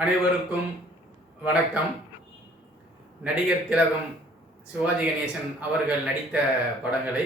அனைவருக்கும் வணக்கம். நடிகர் திலகம் சிவாஜி கணேசன் அவர்கள் நடித்த படங்களை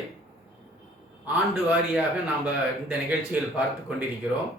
ஆண்டு வாரியாக நாம் இந்த நிகழ்ச்சியில் பார்த்து கொண்டிருக்கிறோம்.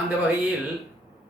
அந்த வகையில்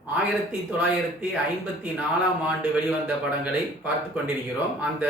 ஆயிரத்தி தொள்ளாயிரத்தி ஐம்பத்தி நாலாம் ஆண்டு வெளிவந்த படங்களை பார்த்து கொண்டிருக்கிறோம். அந்த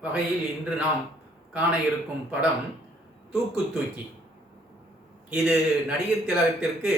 வகையில் இன்று நாம் காண இருக்கும் படம் தூக்கு தூக்கி. இது நடிகர் திலகத்திற்கு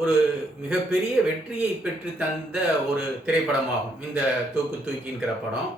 ஒரு மிகப்பெரிய வெற்றியை பெற்று தந்த ஒரு திரைப்படமாகும். இந்த தூக்கு தூக்கிங்கிற படம்.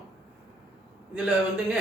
இதில் வந்துங்க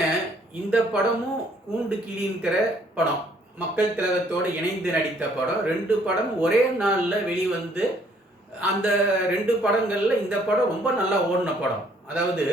இந்த படமும் கூண்டு கிளிங்கிற படம். மக்கள் திலகத்தோடு இணைந்து நடித்த படம். ரெண்டு படம் ஒரே நாளில் வெளிவந்து அந்த ரெண்டு படங்களில் இந்த படம் ரொம்ப நல்லா ஓடின படம். அதாவது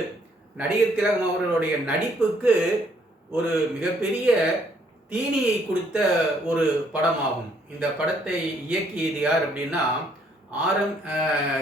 நடிகர் திலகம் அவர்களுடைய நடிப்புக்கு ஒரு மிகப்பெரிய தீனியை கொடுத்த ஒரு படமாகும். இந்த படத்தை இயக்கியது யார் அப்படின்னா ஆர். எம்.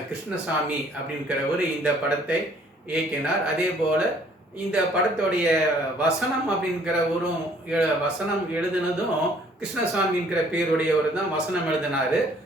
கிருஷ்ணசாமி அப்படிங்கிறவர் இந்த படத்தை இயக்கினார். அதே போல் இந்த படத்துடைய வசனம் அப்படிங்கிறவரும் எ- வசனம் எழுதினதும் கிருஷ்ணசாமிங்கிற பேருடையவர் தான் வசனம் எழுதினார்.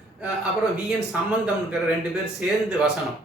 அப்புறம் வி. என். சம்பந்தம்ங்கிற ரெண்டு பேர் சேர்ந்து வசனம்.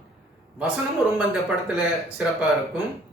வசனமும் ரொம்ப இந்த படத்தில் சிறப்பாக இருக்கும்.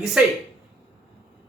இசை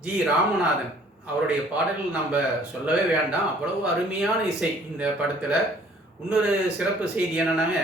ஜி. ராமநாதன். அவருடைய பாடல்கள் நம்ம சொல்லவே வேண்டாம். அவ்வளவு அருமையான இசை இந்த படத்தில். இன்னொரு சிறப்பு செய்தி என்னென்னாங்க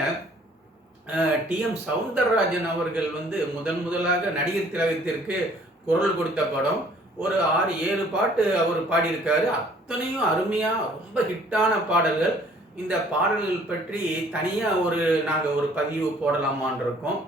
டிஎம் சவுந்தரராஜன் அவர்கள் வந்து முதன் முதலாக நடிகர் திலகத்திற்கு குரல் கொடுத்த படம். ஒரு ஆறு ஏழு பாட்டு அவர் பாடியிருக்காரு. அத்தனையும் அருமையாக ரொம்ப ஹிட்டான பாடல்கள். இந்த பாடல்கள் பற்றி தனியாக ஒரு நாங்கள் ஒரு பதிவு போடலாமான் இருக்கோம்.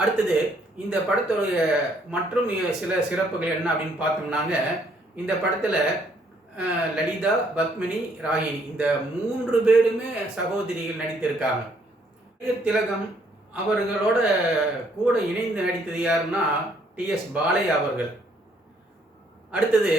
அடுத்தது இந்த படத்துடைய மற்றும் சில சிறப்புகள் என்ன அப்படின்னு பார்த்தோம்னாங்க இந்த படத்தில் லலிதா பத்மினி ராகினி இந்த மூன்று பேருமே சகோதரிகள் நடித்திருக்காங்க. திலகம் அவர்களோட கூட இணைந்து நடித்தது யாருன்னா டிஎஸ் பாலையா அவர்கள். அடுத்தது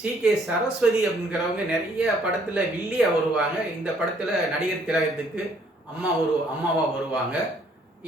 சி கே சரஸ்வதி அப்படிங்கிறவங்க நிறைய படத்தில் வில்லியா வருவாங்க. இந்த படத்தில் நடிகர் திலகத்துக்கு அம்மா ஒரு அம்மாவாக வருவாங்க.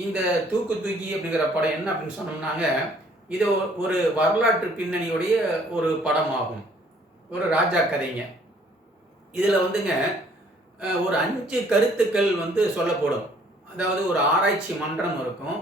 இந்த தூக்கு தூக்கி அப்படிங்கிற படம் என்ன அப்படின்னு சொன்னோம்னாங்க இது ஒரு வரலாற்று பின்னணியுடைய ஒரு படமாகும். ஒரு ராஜா கதைங்க. இதில் வந்துங்க ஒரு அஞ்சு கருத்துக்கள் வந்து சொல்லப்படும். அதாவது ஒரு ஆராய்ச்சி மன்றம் இருக்கும்.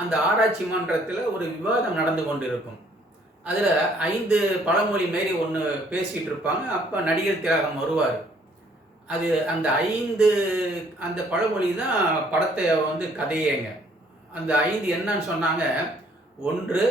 அந்த ஆராய்ச்சி மன்றத்தில் ஒரு விவாதம் நடந்து கொண்டு இருக்கும் அதில் ஐந்து பழமொழி மாரி ஒன்று பேசிகிட்டு இருப்பாங்க அப்போ நடிகர் திலகம் வருவார். அது அந்த ஐந்து அந்த பழமொழி தான் படத்தை வந்து கதையேங்க. அந்த ஐந்து என்னன்னு சொன்னாங்க. ஒன்று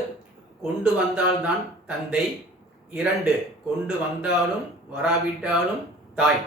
கொண்டு வந்தால்தான் தந்தை. இரண்டு கொண்டு வந்தாலும் வராவிட்டாலும் தாய்.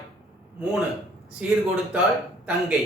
மூணு சீர் கொடுத்தால் தங்கை.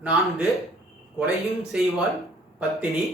நான்கு கொலையும் செய்வாள் பத்தினி.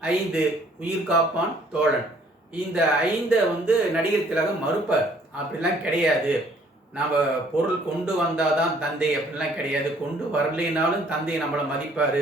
ஐந்து உயிர் காப்பான் தோழன். இந்த ஐந்தை வந்து நடிகர் திலகம் மறுப்பார் அப்படிலாம் கிடையாது. நம்ம பொருள் கொண்டு வந்தாதான் தந்தை அப்படிலாம் கிடையாது. கொண்டு வரலைனாலும் தந்தை நம்மளை மதிப்பார்.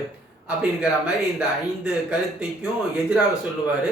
அப்படிங்கிற மாதிரி இந்த ஐந்து கருத்தைக்கும் எதிராக சொல்லுவார்.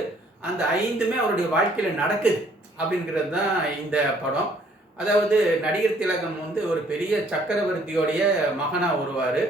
அந்த ஐந்துமே அவருடைய வாழ்க்கையில் நடக்குது அப்படிங்கிறது தான் இந்த படம். அதாவது நடிகர் திலகம் வந்து ஒரு பெரிய சக்கரவர்த்தியோடைய மகனாக வருவார்.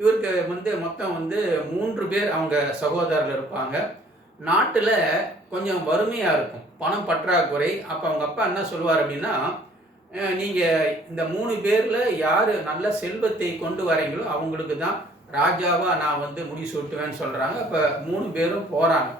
இவருக்கு வந்து மொத்தம் வந்து மூன்று பேர் அவங்க சகோதரர்கள் இருப்பாங்க. நாட்டில் கொஞ்சம் வறுமையாக இருக்கும். பணம் பற்றாக்குறை. அப்போ அவங்க அப்பா என்ன சொல்லுவார் அப்படின்னா நீங்கள் இந்த மூணு பேரில் யார் நல்ல செல்வத்தை கொண்டு வரீங்களோ அவங்களுக்கு தான் ராஜாவாக நான் வந்து முடி சூட்டுவேன்னு சொல்கிறாங்க இப்போ மூணு பேரும் போகிறாங்க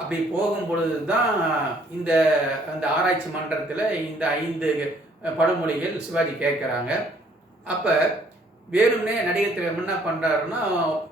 அப்படி போகும் பொழுது தான் இந்த அந்த ஆராய்ச்சி மன்றத்தில் இந்த ஐந்து பழமொழிகள் சிவாஜி கேட்குறாங்க. அப்போ வேணும்னே நடிகர் திலகம் என்ன பண்ணுறாருன்னா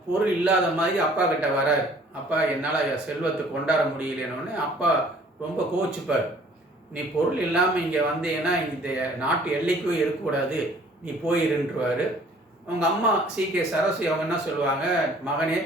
பொருள் இல்லாத மாதிரி அப்பா கிட்ட வரார். அப்பா என்னால் செல்வத்தை கொண்டாட முடியலன்னு அப்பா ரொம்ப கோச்சுப்பார். நீ பொருள் இல்லாமல் இங்கே வந்தேன்னா இந்த நாட்டு எல்லைக்கும் இருக்கக்கூடாது. நீ போயிருன்றுவார். அவங்க அம்மா சி. கே. சரஸ்வதி அவங்க என்ன சொல்லுவாங்க? மகனே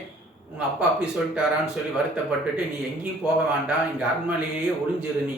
உங்கள் அப்பா அப்படி சொல்லிட்டாரான்னு சொல்லி வருத்தப்பட்டுட்டு நீ எங்கேயும் போக வேண்டாம். இங்கே அரண்மனையிலேயே ஒளிஞ்சிரு நீ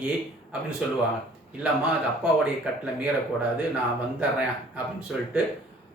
அப்படின்னு சொல்லுவாங்க. இல்லைம்மா அது அப்பாவுடைய கட்டில் மீறக்கூடாது. நான் வந்துடுறேன் அப்படின்னு சொல்லிட்டு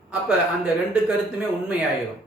அப்போ அந்த ரெண்டு கருத்துமே உண்மையாயிரும்.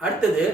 அடுத்தது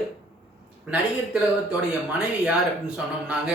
நடிகர் திலகத்துடைய மனைவி யார் அப்படின்னு சொன்னோம்னாங்க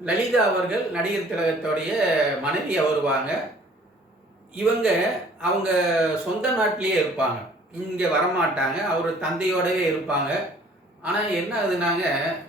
லலிதா அவர்கள் நடிகர் திலகத்துடைய மனைவியாக வருவாங்க. இவங்க அவங்க சொந்த நாட்டிலேயே இருப்பாங்க. இங்கே வரமாட்டாங்க. அவர் தந்தையோடவே இருப்பாங்க. ஆனால் என்ன ஆகுதுனாங்க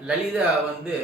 லலிதா வந்து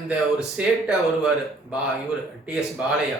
இந்த ஒரு சேட்டை வருவார். பா இவர் டிஎஸ் பாலையா.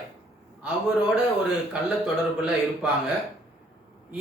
அவரோட ஒரு கள்ள தொடர்பில் இருப்பாங்க.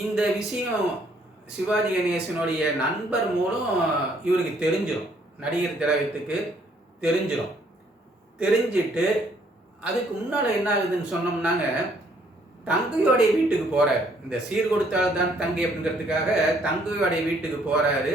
இந்த விஷயம் சிவாஜி கணேசனுடைய நண்பர் மூலம் இவருக்கு தெரிஞ்சிடும் நடிகர் திலகத்துக்கு தெரிஞ்சிடும் தெரிஞ்சிட்டு அதுக்கு முன்னால் என்ன ஆகுதுன்னு சொன்னோம்னாங்க தங்கையோடைய வீட்டுக்கு போகிறார் இந்த சீர் கொடுத்தால் தான் தங்கை அப்படிங்கிறதுக்காக தங்கையோடைய வீட்டுக்கு போகிறாரு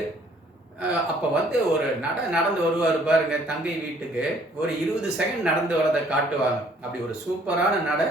அப்போ வந்து ஒரு நட நடந்து வருவார் பாருங்க தங்கை வீட்டுக்கு. ஒரு இருபது செகண்ட் நடந்து வரதை காட்டுவாங்க. அப்படி ஒரு சூப்பரான நட.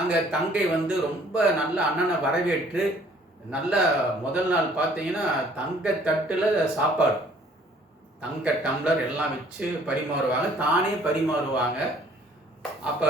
அங்கே தங்கை வந்து ரொம்ப நல்ல அண்ணனை வரவேற்று நல்ல முதல் நாள் பார்த்தீங்கன்னா தங்க தட்டில் சாப்பாடு. தங்க டம்ளர் எல்லாம் வச்சு பரிமாறுவாங்க. தானே பரிமாறுவாங்க. அப்போ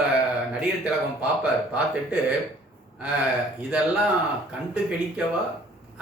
நடிகர் திலகம் பார்ப்பார் பார்த்துட்டு இதெல்லாம் கண்டு கடிக்கவா?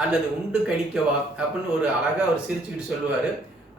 அல்லது உண்டு கடிக்கவா? அப்படின்னு ஒரு அழகாக அவர் சிரிச்சுக்கிட்டு சொல்லுவார்.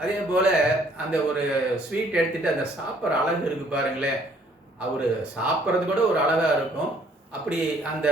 அதே போல் அந்த ஒரு ஸ்வீட் எடுத்துட்டு அந்த சாப்பிட்ற அழகு இருக்கு பாருங்களேன். அவர் சாப்பிட்றது கூட ஒரு அழகாக இருக்கும். அப்படி அந்த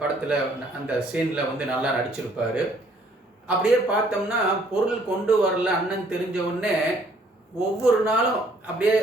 படத்தில் அந்த சீனில் வந்து நல்லா நடிச்சிருப்பார். அப்படியே பார்த்தோம்னா பொருள் கொண்டு வரல அண்ணன் தெரிஞ்ச உடனே ஒவ்வொரு நாளும் அப்படியே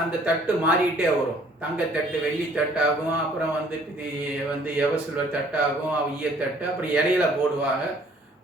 அந்த தட்டு மாறிட்டே வரும். தங்கத்தட்டு வெள்ளி தட்டாகும் அப்புறம் வந்து இது வந்து எவசில்வர் தட்டாகும் ஈயத்தட்டு அப்புறம் இலையில போடுவாங்க.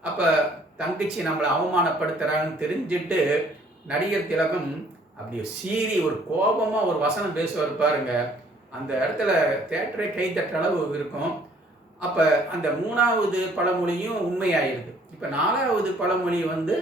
அப்போ தங்கச்சி நம்மளை அவமானப்படுத்துகிறாங்கன்னு தெரிஞ்சுட்டு நடிகர் திலகம் அப்படி சீறி ஒரு கோபமாக ஒரு வசனம் பேசுவார் பாருங்க. அந்த இடத்துல தேட்டரை கை தட்டுற அளவு இருக்கும். அப்போ அந்த மூணாவது பழமொழியும் உண்மையாயிருது இப்போ நாலாவது பழமொழி வந்து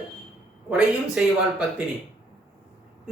கொலையும் செய்வாள் பத்தினி.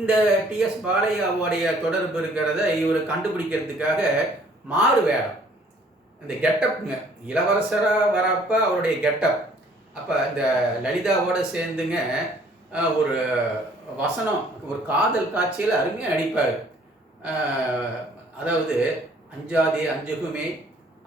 இந்த டிஎஸ் பாலையாவுடைய தொடர்பு இருக்கிறத இவர் கண்டுபிடிக்கிறதுக்காக மாறு வேடம். இந்த கெட்டப்ங்க இளவரசராக வரப்ப அவருடைய கெட்டப் அப்போ இந்த லலிதாவோட சேர்ந்துங்க ஒரு வசனம் ஒரு காதல் காட்சியில் அருமையாக நடிப்பார். அதாவது அஞ்சாதே அஞ்சுகுமே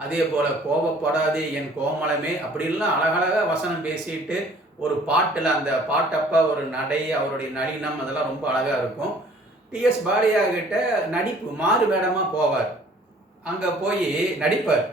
அதே போல் கோபப்படாதே என் கோமலமே அப்படின்லாம் அழகழகாக வசனம் பேசிட்டு ஒரு பாட்டில் அந்த பாட்டப்ப ஒரு நடை அவருடைய நளினம் அதெல்லாம் ரொம்ப அழகாக இருக்கும். டிஎஸ் பாலியா கிட்ட நடிப்பு மாறு வேடமாக போவார். அங்கே போய் நடிப்பார்.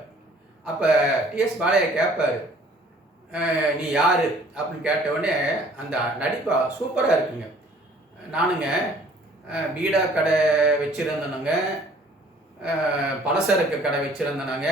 அப்போ டிஎஸ் பாலையா கேட்பார் நீ யார்? அப்படின்னு கேட்ட உடனே அந்த நடிப்பா சூப்பராக இருக்குங்க. நானுங்க பீடா கடை வச்சுருந்தனுங்க. பலசரக்கு கடை வச்சுருந்தனாங்க.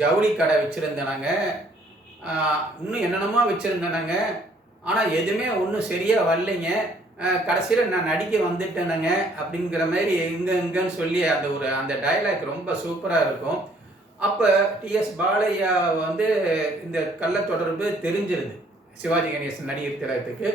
ஜவுளி கடை வச்சுருந்தனாங்க. இன்னும் என்னென்னமோ வச்சுருந்தேனாங்க. ஆனால் எதுவுமே ஒன்றும் சரியாக வரலைங்க. கடைசியில் நான் நடிக்க வந்துட்டேனுங்க அப்படிங்கிற மாதிரி எங்கே எங்கன்னு சொல்லி அந்த ஒரு அந்த டயலாக் ரொம்ப சூப்பராக இருக்கும். அப்போ டிஎஸ் பாலையா வந்து இந்த கள்ள தொடர்பு தெரிஞ்சிருது. சிவாஜி கணேசன் நடிகர் திலகத்துக்கு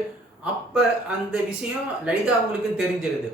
அப்போ அந்த விஷயம் லலிதா அவங்களுக்கும் தெரிஞ்சிருது.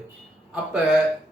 அப்போ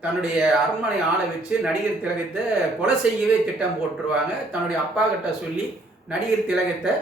தன்னுடைய அரண்மனை ஆளை வச்சு நடிகர் திலகத்தை கொலை செய்யவே திட்டம் போட்டுருவாங்க. தன்னுடைய அப்பா கிட்ட சொல்லி நடிகர் திலகத்தை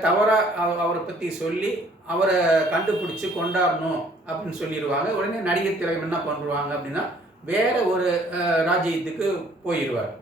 தவறாக அவ- அவரை பற்றி சொல்லி அவரை கண்டுபிடிச்சி கொண்டாடணும் அப்படின்னு சொல்லிடுவாங்க. உடனே நடிகர் திலகம் என்ன பண்ணுவாங்க அப்படின்னா வேற ஒரு ராஜ்யத்துக்கு போயிடுவார்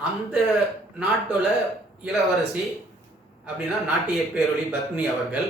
அந்த நாட்டோட இளவரசி அப்படின்னா நாட்டிய பேரொழி பத்னி அவர்கள்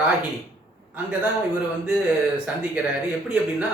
ராகினி. அங்கே தான் இவர் வந்து சந்திக்கிறாரு. எப்படி அப்படின்னா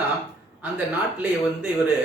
அந்த நாட்டிலே வந்து இவர்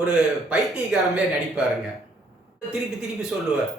ஒரு பைத்தியக்காரமே நடிப்பாருங்க. திருப்பி திருப்பி சொல்லுவார்.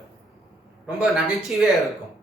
ரொம்ப நகைச்சுவையாக இருக்கும்.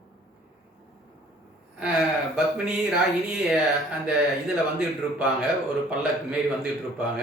பத்மினி ராகினி அந்த இதில் வந்துகிட்டு இருப்பாங்க ஒரு பல்லக்கு மாரி வந்துகிட்டு இருப்பாங்க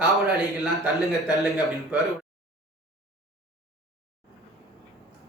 காவலாளிகள்லாம் தள்ளுங்க தள்ளுங்க அப்படின்னு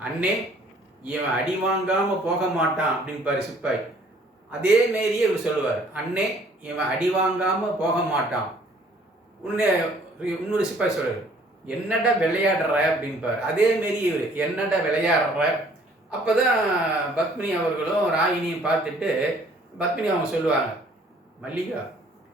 அண்ணே இவன் அடி வாங்காம போக மாட்டான் அப்படின்பாரு சிப்பாய். அதே மாரியே இவர் சொல்லுவார். அண்ணே இவன் அடி வாங்காம போக மாட்டான். உன்னை இன்னொரு சிப்பாய் சொல்லுவார் என்னடா விளையாடுற? அப்படின்பார் அதே மாரி இவர் என்னடா விளையாடுற? அப்பதான் பத்மினி அவர்களும் ராகினியும் பார்த்துட்டு பத்மினி அவங்க சொல்லுவாங்க மல்லிகா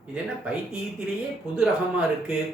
இது என்ன பைத்தியத்திலேயே புது ரகமாக இருக்குது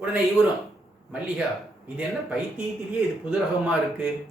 உடனே இவரும் மல்லிகா இது என்ன பைத்தியத்திலேயே இது புது ரகமாக இருக்குது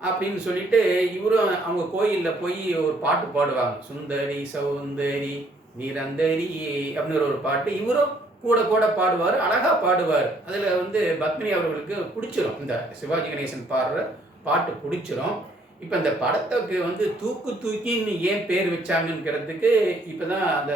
அப்படின்னு சொல்லிட்டு இவரும் அவங்க கோயிலில் போய் ஒரு பாட்டு பாடுவாங்க சுந்தரி சௌந்தரி நிரந்தரி அப்படின்னு ஒரு பாட்டு. இவரும் கூட கூட பாடுவார் அழகாக பாடுவார். அதில் வந்து பத்மினி அவர்களுக்கு பிடிச்சிரும். இந்த சிவாஜி கணேசன் பாடுற பாட்டு பிடிச்சிரும். இப்போ இந்த படத்துக்கு வந்து தூக்கு தூக்கின்னு ஏன் பேர் வச்சாங்கிறதுக்கு இப்போ தான் அந்த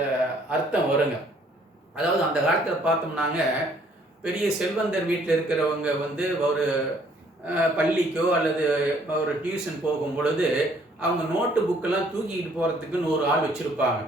அர்த்தம் வருங்க. அதாவது அந்த காலத்தில் பார்த்தோம்னாங்க பெரிய செல்வந்தர் வீட்டில் இருக்கிறவங்க வந்து ஒரு பள்ளிக்கோ அல்லது ஒரு டியூஷன் போகும் பொழுது அவங்க நோட்டு புக்கெல்லாம் தூக்கிட்டு போகிறதுக்குன்னு ஒரு ஆள் வச்சுருப்பாங்க.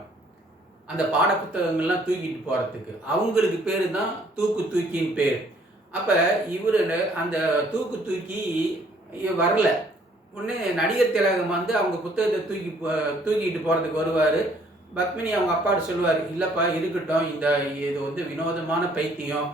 அந்த பாடப்புத்தகங்கள்லாம் தூக்கிட்டு போகிறதுக்கு அவங்களுக்கு பேர் தான் தூக்கு தூக்கின்னு பேர். அப்போ இவர் அந்த தூக்கு தூக்கி வரல. உடனே நடிகர் திலகம் வந்து அவங்க புத்தகத்தை தூக்கி தூக்கிட்டு போகிறதுக்கு வருவார். பத்மினி அவங்க அப்பாட்ட சொல்லுவார் இல்லைப்பா இருக்கட்டும். இந்த இது வந்து வினோதமான பைத்தியம்.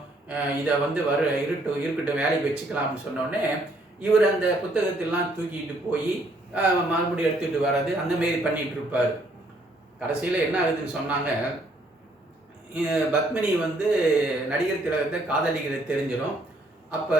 இதை வந்து வர இருட்டும் இருக்கட்டும். வேலைக்கு வச்சுக்கலாம்னு சொன்னோடனே இவர் அந்த புத்தகத்தெல்லாம் தூக்கிட்டு போய் மறுபடியும் எடுத்துகிட்டு வர்றது அந்த மாரி இருப்பார். கடைசியில் என்ன ஆகுதுன்னு சொன்னாங்க? பத்மினி வந்து நடிகர் திலகத்தை காதலிக்கிறது தெரிஞ்சிடும். அப்போ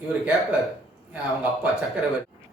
இவர் கேட்பார் அவங்க அப்பா சக்கரவர்த்தி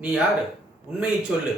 நீ யார்? உண்மையை சொல்லு.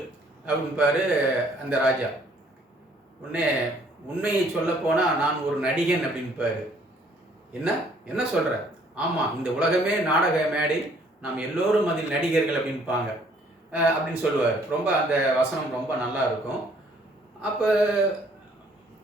அப்படின்பாரு அந்த ராஜா. உடனே உண்மையை சொல்ல போனால் நான் ஒரு நடிகன் அப்படின்பாரு என்ன? என்ன சொல்கிற ஆமாம் இந்த உலகமே நாடக மேடை நாம் எல்லோரும் அதில் நடிகர்கள் அப்படின்பாங்க. அப்படின்னு சொல்லுவார். ரொம்ப அந்த வசனம் ரொம்ப நல்லா இருக்கும். அப்போ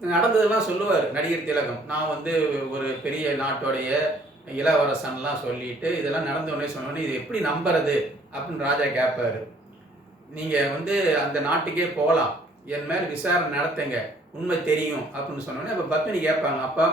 நடந்ததெல்லாம் சொல்லுவார் நடிகர் திலகம். நான் வந்து ஒரு பெரிய நாட்டோடைய இளவரசன்லாம் சொல்லிட்டு இதெல்லாம் நடந்த உடனே சொன்னோடனே இது எப்படி நம்புறது? அப்படின்னு ராஜா கேட்பாரு நீங்கள் வந்து அந்த நாட்டுக்கே போகலாம் என் மேல் விசாரணை நடத்துங்க. உண்மை தெரியும். அப்படின்னு சொன்னோடனே அப்போ பத்மினி கேட்பாங்க அப்பா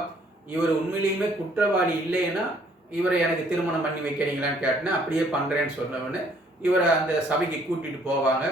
இவர் உண்மையிலேயுமே குற்றவாளி இல்லைன்னா இவரை எனக்கு திருமணம் பண்ணி வைக்கிறீங்களான்னு கேட்டேன்னா அப்படியே பண்ணுறேன்னு சொன்னவொடனே இவரை அந்த சபைக்கு கூட்டிகிட்டு போவாங்க.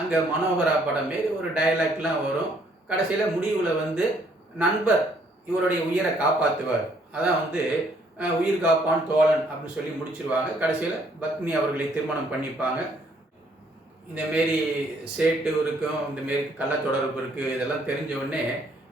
அங்கே மனோகரா படம் மாரி ஒரு டயலாக்லாம் வரும். கடைசியில் முடிவில் வந்து நண்பர் இவருடைய உயிரை காப்பாற்றுவார் அதான் வந்து உயிர் காப்பான் தோழன் அப்படின்னு சொல்லி முடிச்சிருவாங்க. கடைசியில் பத்னி அவர்களை திருமணம் பண்ணிப்பாங்க. இந்த மாரி சேட்டு இருக்கும் இந்த மாரி கள்ள தொடர்பு இருக்குது இதெல்லாம் தெரிஞ்ச உடனே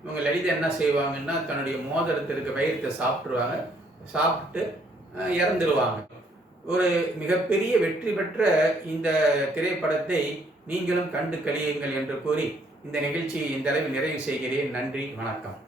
இவங்க லலிதா என்ன செய்வாங்கன்னா தன்னுடைய மோதிரத்தில் இருக்க வயிறத்தை சாப்பிட்ருவாங்க சாப்பிட்டு இறந்துருவாங்க. ஒரு மிகப்பெரிய வெற்றி பெற்ற இந்த திரைப்படத்தை நீங்களும் கண்டு கழியுங்கள் என்று கூறி இந்த நிகழ்ச்சியை இந்த அளவில் நிறைவு செய்கிறேன். நன்றி வணக்கம்.